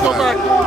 contato.